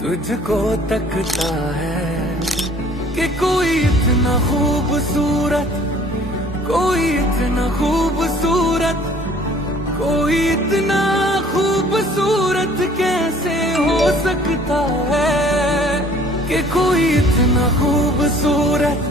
तुझको तकता है कि कोई इतना खूबसूरत, कोई इतना खूबसूरत, कोई इतना खूबसूरत कैसे हो सकता है कि कोई इतना खूबसूरत,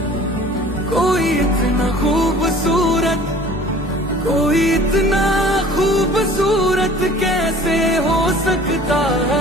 कोई इतना खूबसूरत, कोई इतना खूबसूरत कैसे हो सकता है?